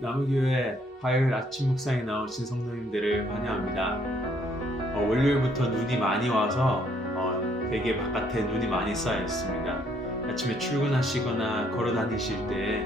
나무교회 화요일 아침 묵상에 나오신 성도님들을 환영합니다. 어, 월요일부터 눈이 많이 와서 어, 되게 바깥에 눈이 많이 쌓여 있습니다. 아침에 출근하시거나 걸어 다니실 때,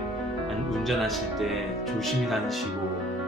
안- 운전하실 때 조심히 다니시고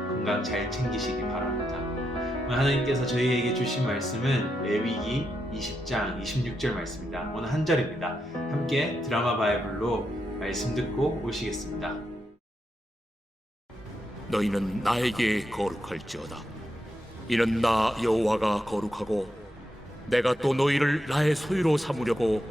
건강 잘 챙기시기 바랍니다. 하나님께서 저희에게 주신 말씀은 레위기 20장 26절 말씀입니다. 오늘 한 절입니다. 함께 드라마 바이블로 말씀 듣고 오시겠습니다. 너희는 나에게 거룩할지어다. 이는 나 여호와가 거룩하고 내가 또 너희를 나의 소유로 삼으려고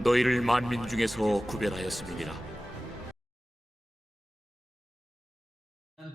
너희를 만민 중에서 구별하였음이니라.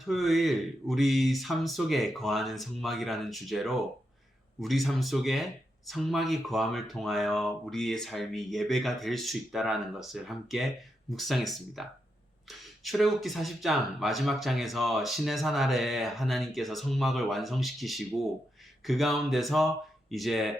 토요일 우리 삶 속에 거하는 성막이라는 주제로 우리 삶 속에 성막이 거함을 통하여 우리의 삶이 예배가 될 수 있다라는 것을 함께 묵상했습니다. 출애굽기 40장 마지막 장에서 신의 산 아래에 하나님께서 성막을 완성시키시고 그 가운데서 이제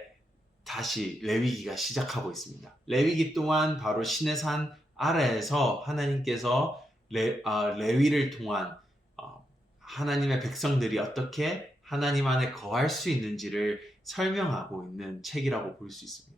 다시 레위기가 시작하고 있습니다. 레위기 또한 바로 신의 산 아래에서 하나님께서 레, 아, 레위를 통한 어, 하나님의 백성들이 어떻게 하나님 안에 거할 수 있는지를 설명하고 있는 책이라고 볼 수 있습니다.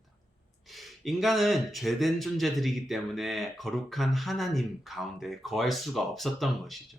인간은 죄된 존재들이기 때문에 거룩한 하나님 가운데 거할 수가 없었던 것이죠.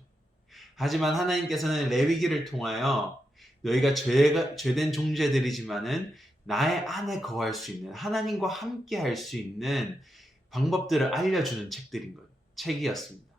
하지만 하나님께서는 레위기를 통하여 너희가 죄가, 죄된 존재들이지만은 나의 안에 거할 수 있는 하나님과 함께 할 수 있는 방법들을 알려주는 책들인 것, 책이었습니다.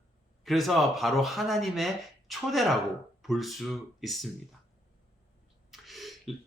그래서 바로 하나님의 초대라고 볼 수 있습니다.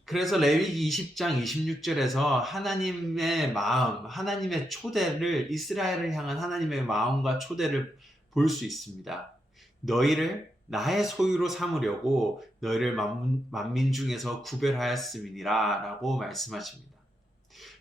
그래서 레위기 20장 26절에서 하나님의 마음, 하나님의 초대를 이스라엘을 향한 하나님의 마음과 초대를 볼 수 있습니다. 너희를 나의 소유로 삼으려고 너희를 만, 만민 중에서 구별하였음이니라 라고 말씀하십니다.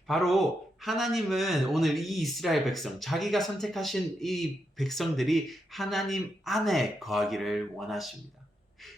바로 하나님은 오늘 이 이스라엘 백성, 자기가 선택하신 이 백성들이 하나님 안에 거하기를 원하십니다.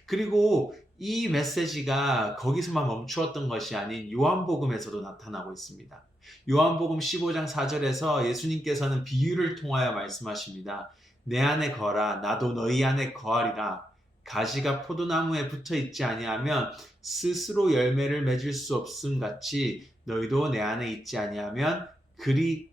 그리고 이 메시지가 거기서만 멈추었던 것이 아닌 요한복음에서도 나타나고 있습니다. 요한복음 15장 4절에서 예수님께서는 비유를 통하여 말씀하십니다. 내 안에 거라 나도 너희 안에 거하리라. 가지가 포도나무에 붙어 있지 아니하면 스스로 열매를 맺을 수 없음 같이 너희도 내 안에 있지 아니하면 그리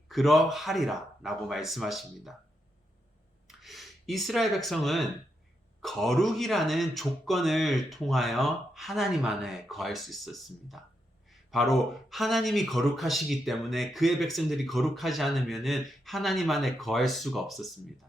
그러하리라라고 말씀하십니다. 이스라엘 백성은 거룩이라는 조건을 통하여 하나님 안에 거할 수 있었습니다. 바로 하나님이 거룩하시기 때문에 그의 백성들이 거룩하지 않으면 하나님 안에 거할 수가 없었습니다.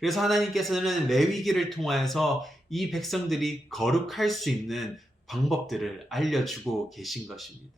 그래서 하나님께서는 레위기를 통하여서 이 백성들이 거룩할 수 있는 방법들을 알려주고 계신 것입니다.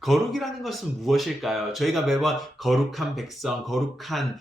거룩이라는 것은 무엇일까요? 저희가 매번 거룩한 백성, 거룩한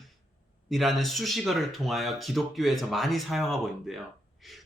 이라는 수식어를 통하여 기독교에서 많이 사용하고 있는데요.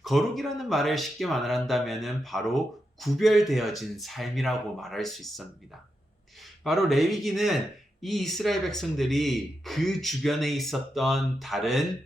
거룩이라는 말을 쉽게 말한다면 바로 구별되어진 삶이라고 말할 수 있습니다. 바로 레위기는 이 이스라엘 백성들이 그 주변에 있었던 다른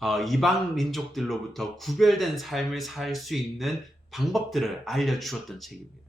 어, 이방 민족들로부터 구별된 삶을 살 수 있는 방법들을 알려주었던 책입니다.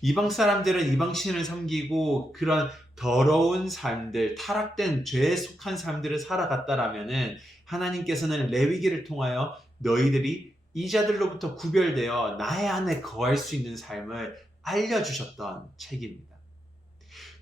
이방 사람들은 이방 신을 섬기고 그런 더러운 삶들, 타락된 죄에 속한 삶들을 살아갔다라면은 하나님께서는 레위기를 통하여 너희들이 이자들로부터 구별되어 나의 안에 거할 수 있는 삶을 알려주셨던 책입니다.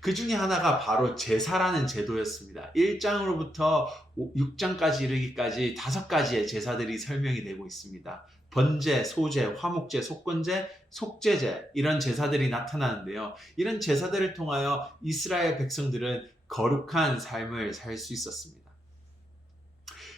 그 중에 하나가 바로 제사라는 제도였습니다. 1장으로부터 6장까지 이르기까지 다섯 가지의 제사들이 설명이 되고 있습니다. 번제, 소제, 화목제, 속건제, 속제제 이런 제사들이 나타나는데요. 이런 제사들을 통하여 이스라엘 백성들은 거룩한 삶을 살 수 있었습니다.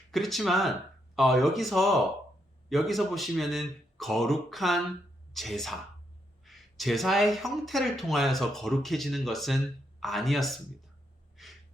그렇지만 어, 여기서 여기서 보시면은 거룩한 제사, 제사의 형태를 통하여서 거룩해지는 것은 아니었습니다.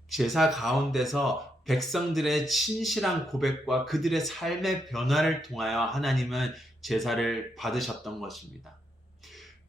제사 가운데서 백성들의 진실한 고백과 그들의 삶의 변화를 통하여 하나님은 제사를 받으셨던 것입니다.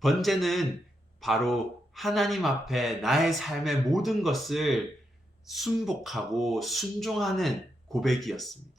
번제는 바로 하나님 앞에 나의 삶의 모든 것을 순복하고 순종하는 고백이었습니다.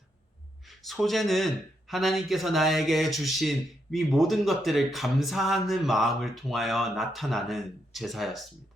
소제는 하나님께서 나에게 주신 이 모든 것들을 감사하는 마음을 통하여 나타나는 제사였습니다.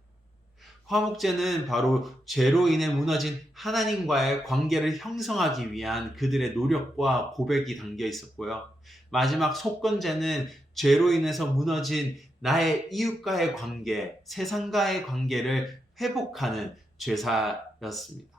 화목제는 바로 죄로 인해 무너진 하나님과의 관계를 형성하기 위한 그들의 노력과 고백이 담겨 있었고요. 마지막 속건제는 죄로 인해서 무너진 나의 이웃과의 관계, 세상과의 관계를 회복하는 제사였습니다.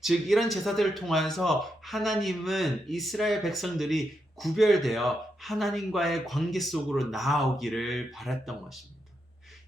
즉 이런 제사들을 통하여서 하나님은 이스라엘 백성들이 구별되어 하나님과의 관계 속으로 나아오기를 바랐던 것입니다.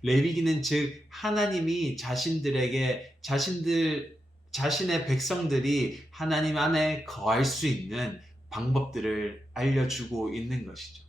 레위기는 즉 하나님이 자신들에게 자신들 자신의 백성들이 하나님 안에 거할 수 있는 방법들을 알려주고 있는 것이죠.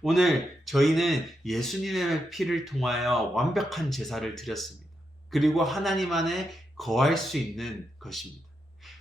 오늘 저희는 예수님의 피를 통하여 완벽한 제사를 드렸습니다. 그리고 하나님 안에 거할 수 있는 것입니다.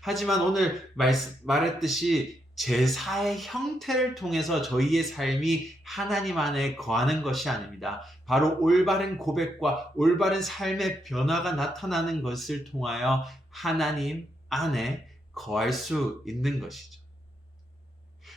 하지만 오늘 말, 말했듯이 제사의 형태를 통해서 저희의 삶이 하나님 안에 거하는 것이 아닙니다. 바로 올바른 고백과 올바른 삶의 변화가 나타나는 것을 통하여 하나님 안에 거할 수 있는 것이죠.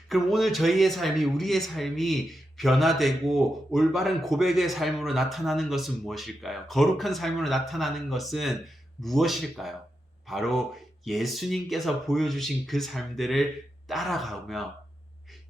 그럼 오늘 저희의 삶이, 우리의 삶이 변화되고 올바른 고백의 삶으로 나타나는 것은 무엇일까요? 거룩한 삶으로 나타나는 것은 무엇일까요? 바로 예수님께서 보여주신 그 삶들을 따라가며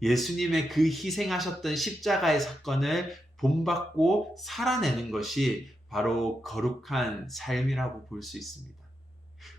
예수님의 그 희생하셨던 십자가의 사건을 본받고 살아내는 것이 바로 거룩한 삶이라고 볼 수 있습니다.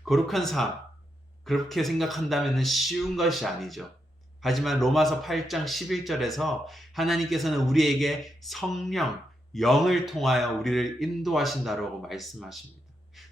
거룩한 삶, 그렇게 생각한다면 쉬운 것이 아니죠. 하지만 로마서 8장 11절에서 하나님께서는 우리에게 성령, 영을 통하여 우리를 인도하신다라고 말씀하십니다.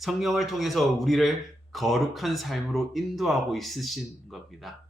성령을 통해서 우리를 거룩한 삶으로 인도하고 있으신 겁니다.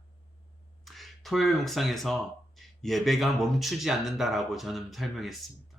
토요일 묵상에서 예배가 멈추지 않는다라고 저는 설명했습니다.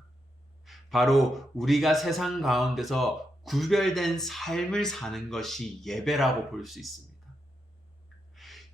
바로 우리가 세상 가운데서 구별된 삶을 사는 것이 예배라고 볼 수 있습니다.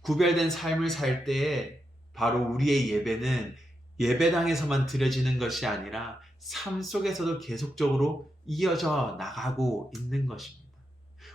구별된 삶을 살 때에 바로 우리의 예배는 예배당에서만 드려지는 것이 아니라 삶 속에서도 계속적으로 이어져 나가고 있는 것입니다.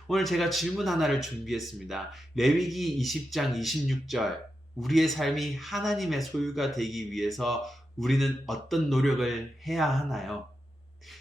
오늘 제가 질문 하나를 준비했습니다. 레위기 20장 26절 우리의 삶이 하나님의 소유가 되기 위해서 우리는 어떤 노력을 해야 하나요?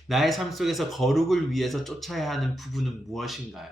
나의 삶 속에서 거룩을 위해서 쫓아야 하는 부분은 무엇인가요?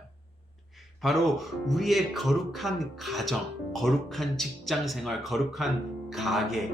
바로 우리의 거룩한 가정, 거룩한 직장 생활, 거룩한 가게,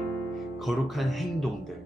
거룩한 행동들.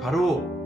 바로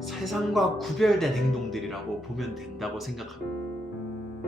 세상과 구별된 행동들이라고 보면 된다고 생각합니다.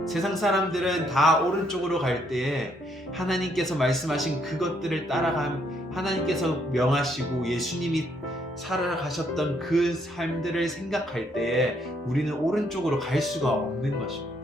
세상 사람들은 다 오른쪽으로 갈 때에 하나님께서 말씀하신 그것들을 따라감 하나님께서 명하시고 예수님이 살아가셨던 그 삶들을 생각할 때에 우리는 오른쪽으로 갈 수가 없는 것입니다.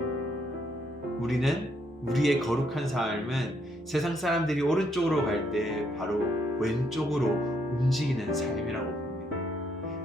우리는 우리의 거룩한 삶은 세상 사람들이 오른쪽으로 갈 때 바로 왼쪽으로 움직이는 삶이라고.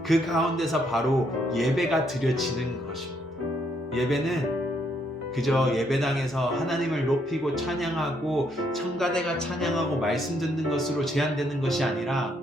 그 가운데서 바로 예배가 드려지는 것입니다. 예배는 그저 예배당에서 하나님을 높이고 찬양하고 청가대가 찬양하고 말씀 듣는 것으로 제한되는 것이 아니라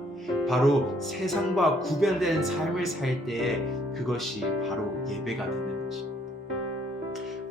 바로 세상과 구별된 삶을 살 때에 그것이 바로 예배가 되는 것입니다.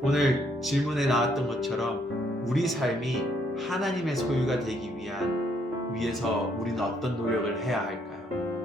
오늘 질문에 나왔던 것처럼 우리 삶이 하나님의 소유가 되기 위한 위해서 우리는 어떤 노력을 해야 할까요?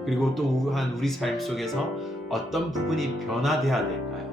그리고 또한 우리 삶 속에서 어떤 부분이 변화돼야 될까요?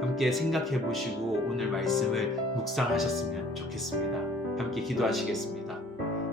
함께 생각해 보시고 오늘 말씀을 묵상하셨으면 좋겠습니다. 함께 기도하시겠습니다.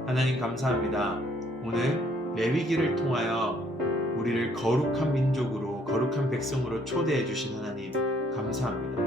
하나님 감사합니다. 오늘 레위기를 통하여 우리를 거룩한 민족으로 거룩한 백성으로 초대해 주신 하나님 감사합니다.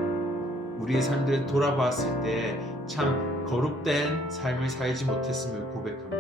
우리의 삶들을 돌아보았을 때 참 거룩된 삶을 살지 못했음을 고백합니다.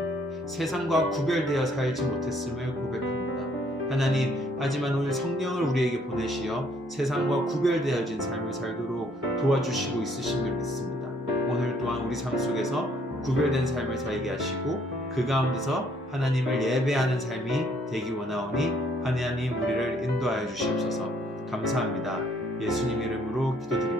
세상과 구별되어 살지 못했음을 고백합니다. 하나님, 하지만 오늘 성령을 우리에게 보내시어 세상과 구별되어진 삶을 살도록 도와주시고 있으심을 믿습니다. 오늘 또한 우리 삶 속에서 구별된 삶을 살게 하시고 그 가운데서 하나님을 예배하는 삶이 되기 원하오니 하나님 우리를 인도하여 주시옵소서. 감사합니다. 예수님 이름으로 기도드립니다.